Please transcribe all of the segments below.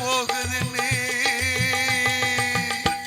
போகுதுன்னு.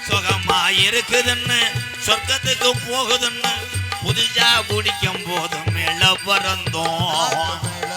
சுகமா இருக்குதுன்னு சொர்க்கத்துக்கு போகுதுன்னு புதுசா குடிக்கும் போதும் மேல பிறந்தோம். மேல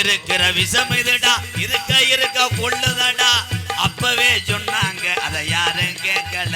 இருக்கிற விஷம் இதுடா இருக்க இருக்க கொள்ளுதடா. அப்பவே சொன்னாங்க அதை யாரும் கேட்கல.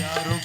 யாரும்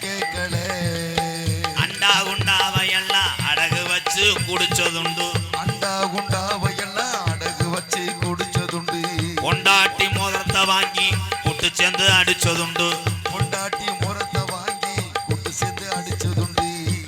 அடிச்சதுண்டு. கொண்டாட்டி முறத்தை வாங்கி கூட்டு சேர்ந்து அடிச்சதுண்டு.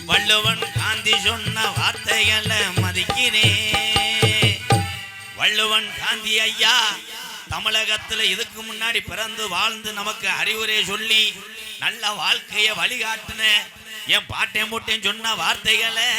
வள்ளுவன் காந்தி சொன்ன வார்த்தைகளை மதிக்கிறேன் வள்ளுவன் காந்தி ஐயா தமிழகத்துல இதுக்கு முன்னாடி பிறந்து வாழ்ந்து நமக்கு அறிவுரை சொல்லி நல்ல வாழ்க்கைய வழிகாட்டுன. என் பாட்டேன் மூட்டேன் சொன்ன வார்த்தைகளை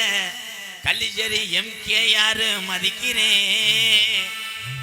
கள்ளிச்சேரி எம்கே யாரு மதிக்கிறேன்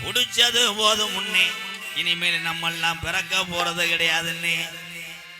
குடிச்சது போதும் முன்னே இனிமேல் நம்மெல்லாம் பிறக்க போறது கிடையாதுன்னு.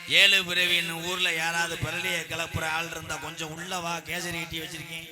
ஏழு பிறவின்னு ஊர்ல யாராவது பிறலிய கிளப்புற ஆள் இருந்தா கொஞ்சம் உள்ளவா கேசரி கட்டி வச்சிருக்கேன்.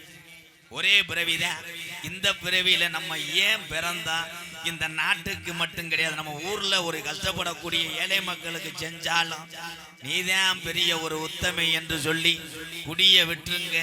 ஒரே பிறவிதான். இந்த பிறவியில நம்ம ஏன் பிறந்தா? இந்த நாட்டுக்கு மட்டும் கிடையாது நம்ம ஊர்ல ஒரு கஷ்டப்படக்கூடிய ஏழை மக்களுக்கு செஞ்சாலும் நீதான் பெரிய ஒரு உத்தமை என்று சொல்லி குடிய விட்டுருங்க.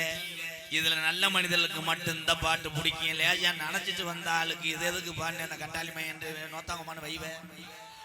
இதுல நல்ல மனிதர்களுக்கு மட்டும் இந்த பாட்டு பிடிக்கும் லேஜா நினைச்சிட்டு வந்த ஆளுக்கு இது எதுக்கு பாண்டு அந்த கண்டாளிமை என்று நோத்தாங்கமான வைவேன்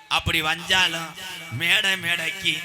அப்படி வஞ்சாலும் மேடை மேடைக்கு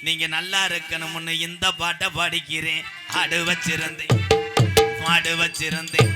நீங்க நல்லா இருக்கணும்னு இந்த பாட்டை படிக்கிறேன். ஆடு வச்சிருந்தேன். மாடு வச்சிருந்தேன்.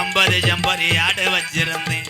ஐம்பது ஜம்பரி ஆடு வச்சிருந்தேன்.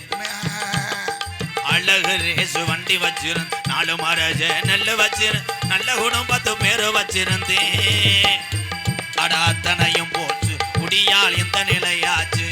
அழகு ரேசு வண்டி வச்சிருந்தேன். நாலு மரஜ நெல்லு வச்சிருந்தேன் நல்ல குடும்பத்து பேரு வச்சிருந்தேன். அடாத்தனையும் போச்சு. குடியால் இந்த நிலையாச்சு.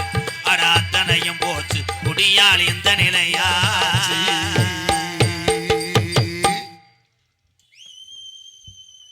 அடாத்தனையும் போச்சு. குடியால் இந்த நிலையாச்சு.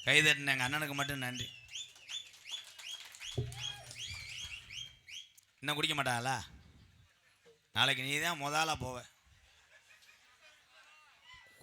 கைதட்டின எங்க அண்ணனுக்கு மட்டும் நன்றி. இன்னும் குடிக்க மாட்டாங்களா நாளைக்கு நீ தான் முதலா போவ.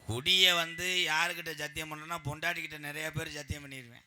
குடியை வந்து யாருக்கிட்ட சத்தியம் பண்ணுறேன்னா பொண்டாட்டிக்கிட்ட நிறைய பேர் சத்தியம் பண்ணிடுவேன்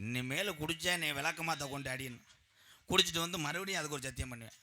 இனிமேல் குடிச்சா நீ விளக்கமாத்த கொண்டாடின்னு. குடிச்சிட்டு வந்து மறுபடியும் அதுக்கு ஒரு சத்தியம் பண்ணுவேன்.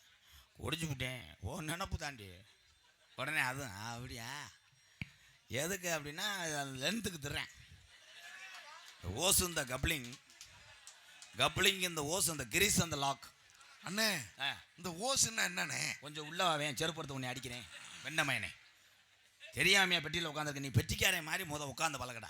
குடிச்சு விட்டேன். ஓ நினப்பு தாண்டி. உடனே அதுவும் "ஆ, அப்படியா? எதுக்கு அப்படின்னா லென்த்துக்கு தர்றேன். ஓஸ் இந்த கப்ளிங். கப்ளிங் இந்த ஓஸ் இந்த கிரீஸ் அந்த லாக் அண்ணே இந்த ஓசுன்னா என்னண்ணே? கொஞ்சம் உள்ள வாவேன் செருப்படுத்த உன்னை அடிக்கிறேன். வெண்ணமயனே தெரியாமையா பெட்டியில் உட்காந்துருக்க நீ பெட்டிக்காரன் மாதிரி முத உட்காந்து பழகடா.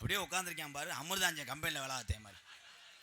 அப்படியே உட்காந்துருக்கேன் பாரு அமிர்தாஞ்சன் கம்பெனியில் வேலை பார்த்தேன் மாதிரி.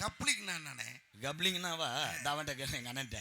கப்ளிங்னா என்னண்ணே? கப்ளிங்னா வா தாவன்ட்ட கேட்க எங்கள் அண்ணன்ட்ட.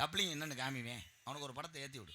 கப்ளிங் என்னன்னு காமிவேன். அவனுக்கு ஒரு படத்தை ஏற்றி விடு.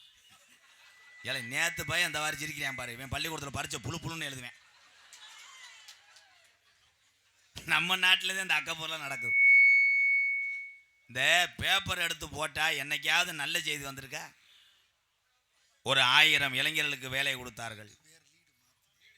ஏழை நேற்று பையன் அந்த மாதிரி சிரிக்கிறான் பாரு இவன் பள்ளிக்கூடத்தில் பறிச்ச புழு புழுன்னு எழுதுவேன். நம்ம நாட்டில் தான் இந்த அக்கப்பூர்லாம் நடக்குது. இந்த பேப்பர் எடுத்து போட்டால் என்னைக்காவது நல்ல செய்தி வந்திருக்கா? ஒரு ஆயிரம் இளைஞர்களுக்கு வேலை கொடுத்தார்கள்.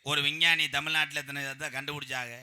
ஒரு விஞ்ஞானி தமிழ்நாட்டில் இத்தனை இதை கண்டுபிடிச்சாங்க?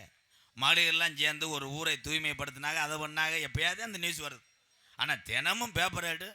மகளிர்லாம் சேர்ந்து ஒரு ஊரை தூய்மைப்படுத்தினாங்க அதை பண்ணாங்க எப்பயாவது அந்த நியூஸ் வருது. ஆனால் தினமும் பேப்பர் எடு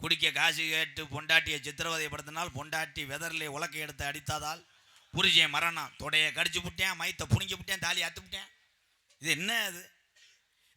குடிக்க காசு கேட்டு பொண்டாட்டியை சித்திரவதைப்படுத்தினால் பொண்டாட்டி வெதரிலே உலக்கை எடுத்து அடித்ததால் புரிஜன் மரணம். தொடையை கடிச்சு விட்டேன் மைத்தை புனிஞ்சு விட்டேன் தாலி அத்து விட்டேன் இது என்ன அது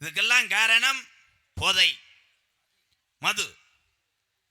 இதுக்கெல்லாம் காரணம் போதை. மது.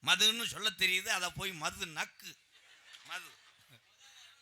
மதுன்னு சொல்ல தெரியுது அதை போய் மது நக்கு. மது.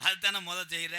அதுதானே முத செய்கிற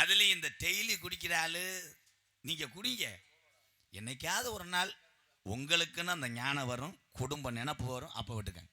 அதுலேயும் இந்த டெய்லி குடிக்கிற ஆள் நீங்கள் குடிங்க. என்னைக்காவது ஒரு நாள் உங்களுக்குன்னு அந்த ஞானம் வரும் குடும்ப நினப்பு வரும் அப்போ விட்டுக்கங்க.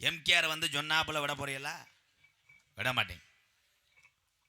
எம்கேஆர் வந்து சொன்னாப்புல விட போறீங்களா? விட மாட்டேங்க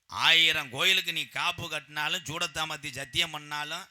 ஆயிரம் கோயிலுக்கு நீ காப்பு கட்டினாலும் சூடத்தாமத்தி சத்தியம் பண்ணாலும்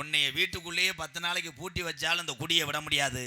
உன்னைய வீட்டுக்குள்ளேயே பத்து நாளைக்கு பூட்டி வச்சாலும் இந்த குடியை விட முடியாது.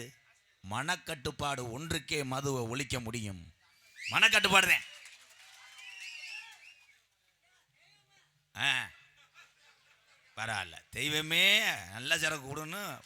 மனக்கட்டுப்பாடு ஒன்றுக்கே மதுவை ஒழிக்க முடியும். மனக்கட்டுப்பாடுதேன் ஆ. பரவாயில்ல. தெய்வமே நல்ல சரக்கு கொடுன்னு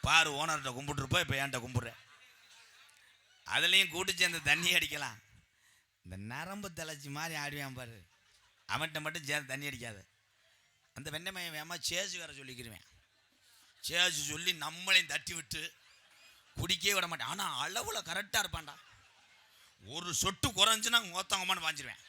பாரு ஓனர்கிட்ட கும்பிட்டுருப்போம் இப்போ என்கிட்ட கும்பிட்றேன் அதுலேயும் கூட்டு சேர்ந்து தண்ணி அடிக்கலாம். இந்த நரம்பு தலைச்சி மாதிரி ஆடுவேன் பாரு. அவன்கிட்ட மட்டும் சேர்ந்து தண்ணி அடிக்காது. அந்த வெண்ணமையை வேமா சேசு வேற சொல்லிக்கிருவேன். சேசு சொல்லி நம்மளையும் தட்டி விட்டு குடிக்கவே விட மாட்டேன். ஆனால் அளவில் கரெக்டாக இருப்பான்டா. ஒரு சொட்டு குறைஞ்சுன்னா ஒத்தவங்கம்மான்னு பாஞ்சிருவேன்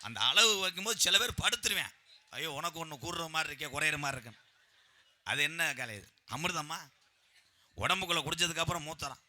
அந்த அளவு வைக்கும்போது சில பேர் படுத்துருவேன். ஐயோ உனக்கு ஒன்று கூடுற மாதிரி இருக்கே குறையிற மாதிரி இருக்குன்னு. அது என்ன கலை அமிர்தம்மா உடம்புக்குள்ளே குடிச்சதுக்கப்புறம் மூத்தரம்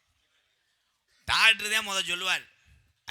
டாக்டர் தான் முத சொல்லுவார்.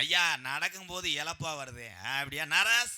ஐயா நடக்கும்போது இழப்பா வருது. அப்படியா? நரஸ்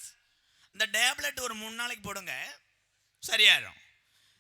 இந்த டேப்லெட் ஒரு மூணு நாளைக்கு போடுங்க. சரியாயிடும்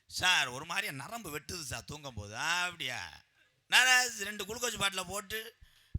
சார் ஒரு மாதிரி நரம்பு வெட்டுது சார் தூங்கும்போது. அப்படியா? நரஸ் ரெண்டு குளுக்கோஸ் பாட்டில் போட்டு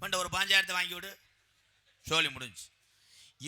மண்ட ஒரு பாஞ்சாயிரத்தை வாங்கி விடு. சோழி முடிஞ்சு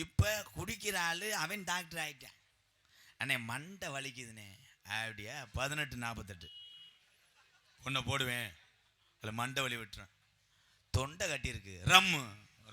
இப்போ குடிக்கிற ஆள் அவன் டாக்டர் ஆகிட்டான் அண்ணே மண்டை வலிக்குதுண்ணே. அப்படியா? பதினெட்டு நாற்பத்தெட்டு ஒன்றை போடுவேன். அதில் மண்டை வலி விட்டுறேன் தொண்டை கட்டியிருக்கு. ரம்மு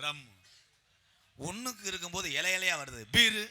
ரம்மு ஒன்றுக்கு இருக்கும்போது இலை இலையா வருது. பீரு.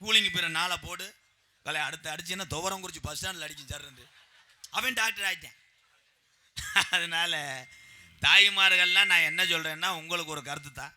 கூலிங் பீரை நாளை போடு. கலை அடுத்து அடிச்சுன்னா துவரம் குறிச்சி பஸ் ஸ்டாண்டில் அடிச்சு சர்றது அவன் டாக்டர் ஆகிட்டேன் அதனால் தாய்மார்கள்லாம் நான் என்ன சொல்கிறேன்னா உங்களுக்கு ஒரு கருத்து தான்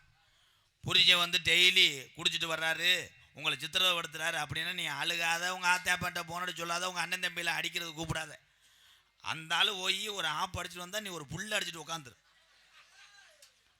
புரிஞ்ச வந்து டெய்லி குடிச்சிட்டு வர்றாரு. உங்களை சித்திரவப்படுத்துறாரு அப்படின்னா நீ அழுகாத உங்கள் ஆத்தாப்பாட்ட போனோட சொல்லாத உங்கள் அண்ணன் தம்பியில் அடிக்கிறது கூப்பிடாத. அந்த ஆள் போய் ஒரு ஆப் அடிச்சுட்டு வந்தால் நீ ஒரு புல் அடிச்சுட்டு உட்காந்துரு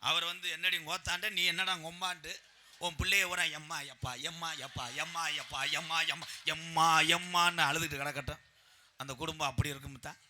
அவர் வந்து என்னடி கோத்தாண்ட? நீ என்னடா கொம்பான்ட்டு உன் பிள்ளைய ஊரா எம்மா எப்பா எம்மா எப்பா எம்மா எப்பா எம்மா எம்மா எம்மா எம்மான்னு அழுதுகிட்டு கிடக்கட்டும். அந்த குடும்பம் அப்படி இருக்கும் தான்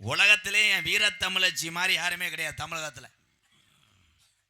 உலகத்திலே என் வீரத்தமிழச்சி மாதிரி யாருமே கிடையாது தமிழகத்தில்.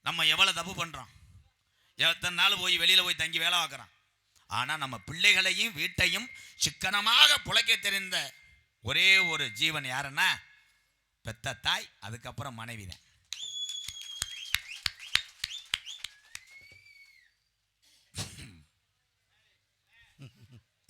நம்ம எவ்வளோ தப்பு பண்ணுறோம் எத்தனை நாள் போய் வெளியில் போய் தங்கி வேலை பார்க்குறான்? ஆனால் நம்ம பிள்ளைகளையும் வீட்டையும் சிக்கனமாக புழைக்க தெரிந்த ஒரே ஒரு ஜீவன் யாருன்னா? பெத்த தாய் அதுக்கப்புறம் மனைவி தான்.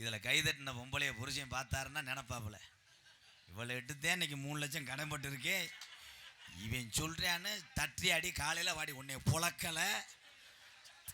இதில் கைதட்டின பொம்பளைய புருஷன் பார்த்தாருன்னா நினப்பாப்புல. இவளை எடுத்தேன் இன்னைக்கு மூணு லட்சம் கடன்பட்டு இருக்கே இவன் சொல்கிறான்னு தட்டி அடி காலையில் வாடி. உன்னை புழக்கலை.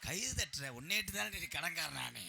கை தட்டுற உன்னேட்டு தானே நீ கடன்காரன் நானே.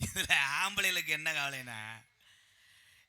இதில் ஆம்பளைகளுக்கு என்ன கவலைனா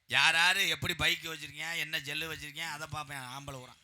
யார் யார் எப்படி பைக் வச்சுருக்கேன் என்ன ஜெல்லு வச்சுருக்கேன் அதை பார்ப்பேன் ஆம்பளை ஊரம்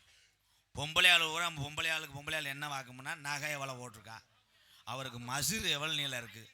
பொம்பளை ஆள் ஊரம் பொம்பளை ஆளுக்கு பொம்பளை ஆள் என்ன வாக்கும்னா நகை எவ்வளோ போட்டிருக்கா. அவருக்கு மசுறு எவ்வளோ நீளம் இருக்குது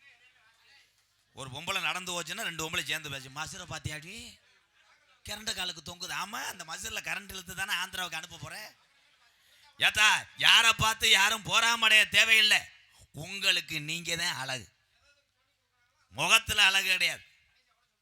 ஒரு பொம்பளை நடந்து போச்சுன்னா ரெண்டு பொம்பளை சேர்ந்து போச்சு. மசுரை பார்த்தியாடி? கரண்ட காலுக்கு தொங்குது. ஆமாம் அந்த மசுரில் கரண்ட் இழுத்து தானே ஆந்திராவுக்கு அனுப்ப போகிறேன் ஏத்தா யாரை பார்த்து யாரும் போராமடைய தேவையில்லை. உங்களுக்கு நீங்கள் தான் அழகு. முகத்தில் அழகு கிடையாது.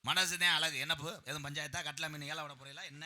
மனசு தான் அழகு என்னப்பு எதுவும் பஞ்சாயத்தா? கட்டளை மீன் ஏழை விட போறீங்களா? என்ன?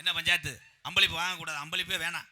என்ன பஞ்சாயத்து? அம்பளிப்பு வாங்கக்கூடாது. அம்பளிப்பே வேணாம்.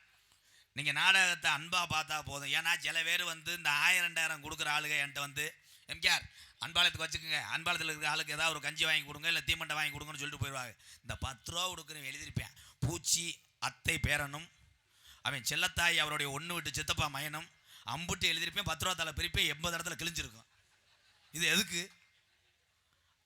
நீங்கள் நாடகத்தை அன்பாக பார்த்தா போதும். ஏன்னா சில பேர் வந்து இந்த ஆயிரம் ரெண்டாயிரம் கொடுக்குற ஆளுங்க என்கிட்ட வந்து எம்கேஆர் அன்பாலயத்துக்கு வச்சுக்கோங்க. அன்பாளத்தில் இருக்கிற ஆளுக்கு ஏதாவது ஒரு கஞ்சி வாங்கி கொடுங்க இல்லை தீமண்டை வாங்கி கொடுங்கன்னு சொல்லிட்டு போயிடுவாங்க. இந்த பத்து ரூபா கொடுக்குறேன் எழுதியிருப்பேன். பூச்சி அத்தை பேரனும் அவன் செல்லத்தாய் அவருடைய ஒன்று விட்டு சித்தப்பா மயனம் அம்புட்டு எழுதியிருப்பேன் பத்து ரூபா தலை பிரிப்பேன் எண்பது இடத்துல கிழிஞ்சிருக்கும். இது எதுக்கு?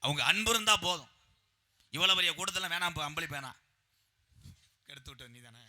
அவங்க அன்பு இருந்தால் போதும். இவ்வளோ பெரிய கூட்டத்தில் வேணாம் இப்போ அம்பளி பேனா. கெடுத்து விட்ட நீ தானே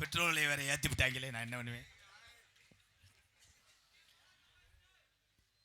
பெட்ரோலை வேற ஏற்றி விட்டாங்களே நான் என்ன பண்ணுவேன்?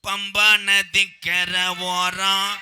பம்பா நதிக்கர ஓரம்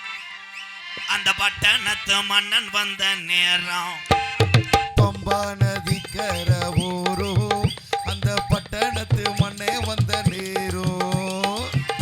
அந்த பட்டணத்து மன்னன் வந்த நேரம். பம்பா நதிக்கர ஊரோ அந்த பட்டணத்து மண்ணே வந்த நீரோ.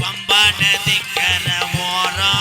பம்பா நதிக்கர ஓரோ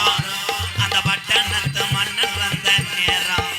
அந்த பட்டணத்து மண்ணன் வந்த நேரம்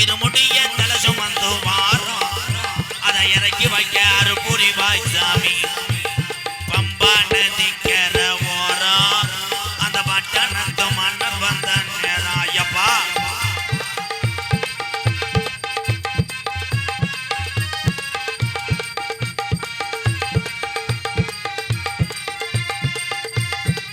இருமுடிய தலை சுமந்து வாரம் அதை இறக்கி வைக்க அறுபுரி வாய் சாமி.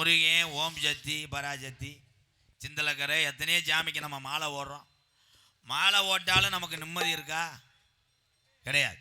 முருகன் ஓம் சக்தி பராசக்தி. சிந்தலக்கரை எத்தனையோ ஜாமிக்கு நம்ம மாலை ஓடுறோம். மாலை ஓட்டாலும் நமக்கு நிம்மதி இருக்கா? கிடையாது.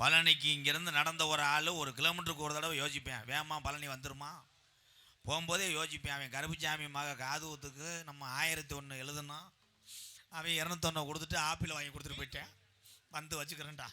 பழனிக்கு இங்கேருந்து நடந்த ஒரு ஆள் ஒரு கிலோமீட்டருக்கு ஒரு தடவை யோசிப்பேன். வேமா பழனி வந்துருமா? போகும்போதே யோசிப்பேன். அவன் கருப்புச்சாமி மக காதுவத்துக்கு நம்ம ஆயிரத்தி ஒன்று எழுதணும். அவன் இரநூத்தொன்று கொடுத்துட்டு ஆப்பிள் வாங்கி கொடுத்துட்டு போயிட்டேன். வந்து வச்சுக்கிறேன்டா.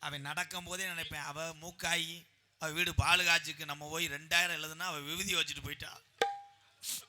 அவன் நடக்கும்போதே நினைப்பேன். அவள் மூக்காயி அவள் வீடு பால் காய்ச்சிக்கு நம்ம போய் ரெண்டாயிரம் எழுதுனா அவள் விபதி வச்சுட்டு போயிட்டா.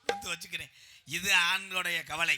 வந்து வச்சுக்கிறேன். இது ஆண்களுடைய கவலை.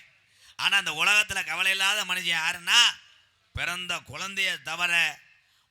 ஆனால் அந்த உலகத்தில் கவலை இல்லாத மனுஷன் யாருன்னா பிறந்த குழந்தைய தவிர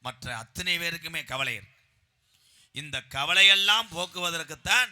மற்ற அத்தனை பேருக்குமே கவலை இந்த கவலையெல்லாம் போக்குவதற்குத்தான்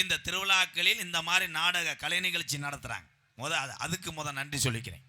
இந்த திருவிழாக்களில் இந்த மாதிரி நாடக கலை நிகழ்ச்சி நடத்துகிறாங்க முத அதுக்கு முத நன்றி சொல்லிக்கிறேன்.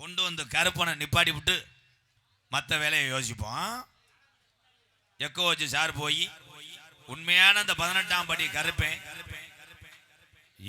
கொண்டு வந்து கருப்பனை நிப்பாட்டி விட்டு மற்ற வேலையை யோசிப்போம். எக்கோ வச்சு சார் போய் உண்மையான அந்த பதினெட்டாம் படி கருப்பேன்.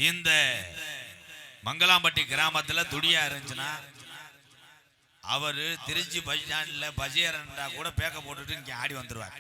இந்த மங்களாம்பட்டி கிராமத்தில் துடியா இருந்துச்சுன்னா அவர் திருச்சி பஸ் ஸ்டாண்டில் பஸ் ஏறா கூட பேக்க போட்டுட்டு இங்கே ஆடி வந்துடுவார்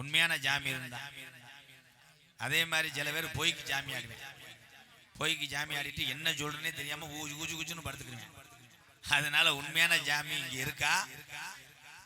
உண்மையான ஜாமி இருந்தா. அதே மாதிரி சில பேர் பொய்க்கு ஜாமி ஆடுவேன். பொய்க்கு ஜாமி ஆடிட்டு என்ன சொல்றேன்னே தெரியாமல் ஊச்சு குஜு குஜுன்னு படுத்துக்கிறேன் அதனால உண்மையான ஜாமி இங்கே இருக்கா?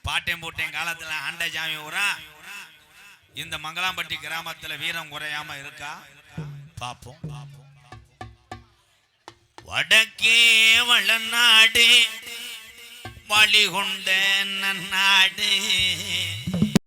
பாட்டையும் போட்டேன் காலத்துல ஆண்ட ஜாமி ஊரா? இந்த மங்களாம்பட்டி கிராமத்துல வீரம் குறையாம இருக்கா? பார்ப்போம் வடக்கே வளநாடு வழிகொண்ட நன்னாடு.